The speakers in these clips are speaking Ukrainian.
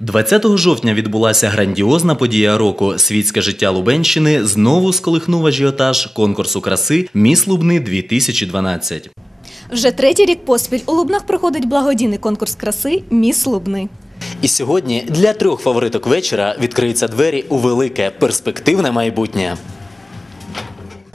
20 жовтня відбулася грандіозна подія року. Світське життя Лубенщини знову сколихнув ажіотаж конкурсу краси Міс Лубни 2012. Вже третій рік поспіль у Лубнах проходить благодійний конкурс краси Міс Лубни. І сьогодні для трьох фавориток вечора відкриються двері у велике перспективне майбутнє.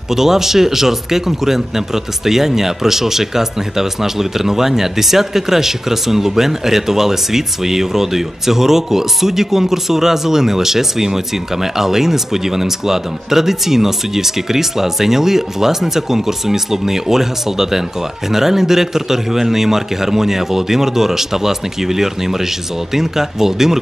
Подолавши жорстке конкурентне протистояння, пройшовши кастинги та виснажливі тренування, десятка кращих красунь Лубен рятували світ своєю вродою. Цього року судді конкурсу вразили не лише своїми оцінками, але й несподіваним складом. Традиційно суддівські крісла зайняли власниця конкурсу «Міс Лубни» Ольга Солдатенкова, генеральний директор торгівельної марки Гармонія Володимир Дорош та власник ювелірної мережі Золотинка Володимир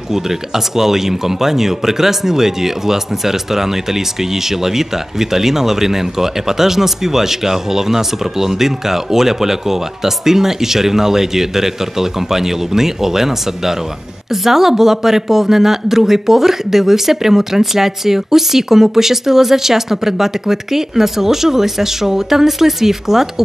Кудрик. А склали їм компанію прекрасні леді, власниця ресторану італійської їжі Лавіта Віталіна Лавріненко, епатажна співачка, головна суперблондинка Оля Полякова та стильна і чарівна леді, директор телекомпанії Лубни Олена Саддарова. Зала була переповнена. Другий поверх дивився пряму трансляцію. Усі, кому пощастило завчасно придбати квитки, насолоджувалися шоу та внесли свій вклад у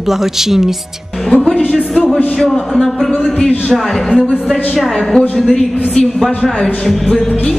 благочинність. Виходячи з того, що на превеликий жаль не вистачає кожен рік всім бажаючим квитків,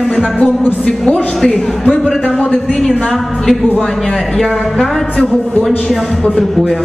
зусиллями на конкурсі кошти ми передамо дитині на лікування, яка цього конче потребує.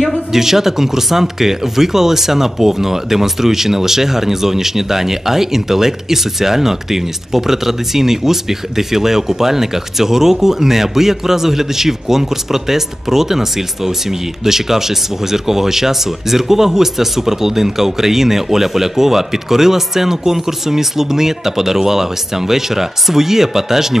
Дівчата-конкурсантки виклалися наповну, демонструючи не лише гарні зовнішні дані, а й інтелект і соціальну активність. Попри традиційний успіх, дефіле у купальниках цього року неабияк вразив глядачів конкурс протест проти насильства у сім'ї. Дочекавшись свого зіркового часу, зіркова гостя суперплодинка України Оля Полякова підкорила сцену конкурсу Міс Лубни та подарувала гостям вечора свої епатажні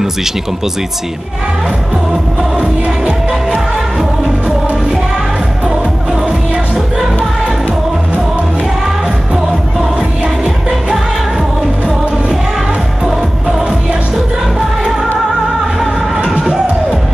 музичні композиції.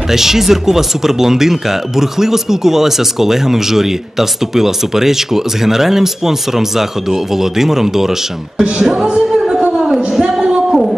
Та ще зіркова суперблондинка бурхливо спілкувалася з колегами в журі та вступила в суперечку з генеральним спонсором заходу Володимиром Дорошем. Володимир Миколаївич, де молоко?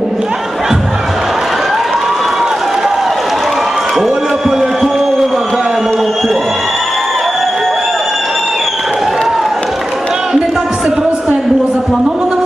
Оля Полякова вимагає молоко. Не так все просто, як було заплановано,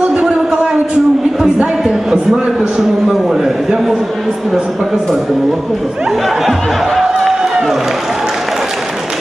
принесли даже показатель молоко.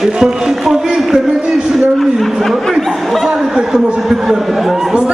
І, і повірте мені, що я вмію це робити,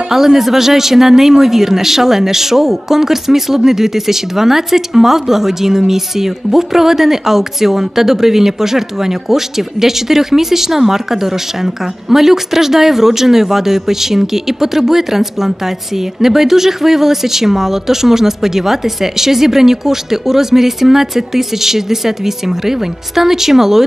Але незважаючи на неймовірне шалене шоу, конкурс «Міс Лубни-2012» 20 мав благодійну місію. Був проведений аукціон та добровільне пожертвування коштів для чотирьохмісячного Марка Дорошенка. Малюк страждає вродженою вадою печінки і потребує трансплантації. Небайдужих виявилося чимало, тож можна сподіватися, що зібрані кошти у розмірі 17 тисяч 68 гривень стануть чималою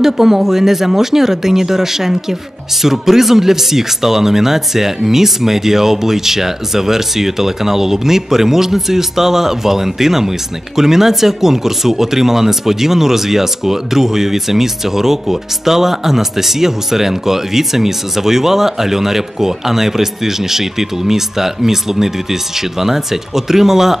допомогою незаможній родині Дорошенків. Сюрпризом для всіх стала номінація Міс Медіа обличчя. За версією телеканалу Лубни переможницею стала Валентина Мисник. Кульмінація конкурсу отримала несподівану розв'язку. Другою віцеміс цього року стала Анастасія Гусаренко. Віцеміс завоювала Альона Рябко. А найпрестижніший титул міста Міс Лубни 2012 отримала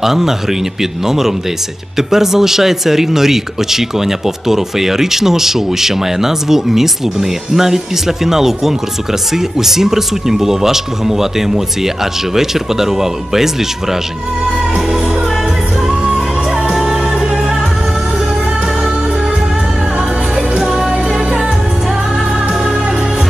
Анна Гринь під номером 10. Тепер залишається рівно рік очікування повтору феєричного шоу, що має назву Міс Лубни. Навіть після фіналу конкурсу краси усім присутнім було важко вгамувати емоції, адже вечір подарував безліч вражень.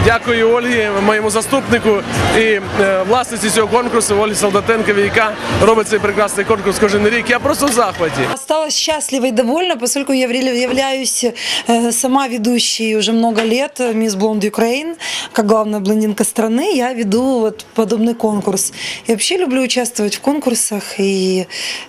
Дякую Ольгі, моєму заступнику і е, власниці цього конкурсу Ольгі Солдатенковій, яка робить цей прекрасний конкурс кожен рік. Я просто в захваті. Осталась счастлива и довольна, поскольку я явля- являюсь э, сама ведущей уже много лет э, Мисс Блонд Украин, как главная блондинка страны, я веду вот подобный конкурс. И вообще люблю участвовать в конкурсах и,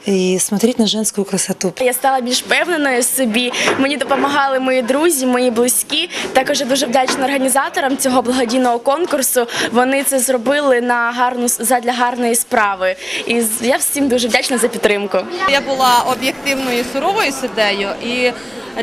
и смотреть на женскую красоту. Я стала більш впевненою в собі. Мені допомагали мої друзі, мої близькі. Також я дуже вдячна організаторам цього благодійного конкурсу. Вони це зробили на гарну задля гарної справи. І я всім дуже вдячна за підтримку. Я була об'єктивною суровою суддею, і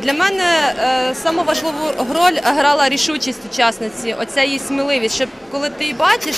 для мене е, саму важливу роль грала рішучість учасниці, оця її сміливість, щоб коли ти її бачиш,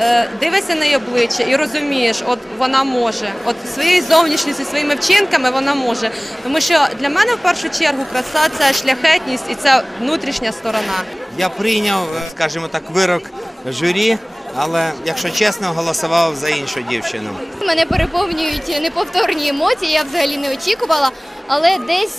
е, дивишся на її обличчя і розумієш, от вона може, от своєю зовнішністю, своїми вчинками вона може. Тому що для мене в першу чергу краса це шляхетність і це внутрішня сторона. Я прийняв, е, скажімо так, вирок журі, але, якщо чесно, голосував за іншу дівчину. Мене переповнюють неповторні емоції, я взагалі не очікувала, але десь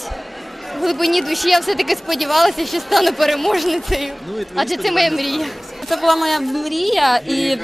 в глибині душі я все-таки сподівалася, що стану переможницею. Адже це моя мрія. Це була моя мрія, і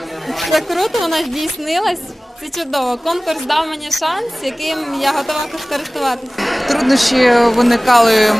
так круто вона здійснилась. Це чудово. Конкурс дав мені шанс, яким я готова скористуватися. Труднощі виникали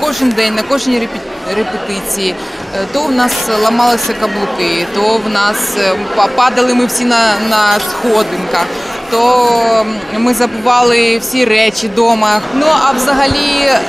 кожен день на кожній репі- репетиції. Е, То в нас ламалися каблуки, то в нас е, падали ми всі на, на сходинках, то ми забували всі речі вдома. Ну а взагалі е,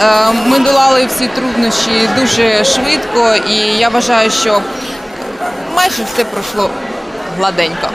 ми долали всі труднощі дуже швидко, і я вважаю, що майже все пройшло гладенько.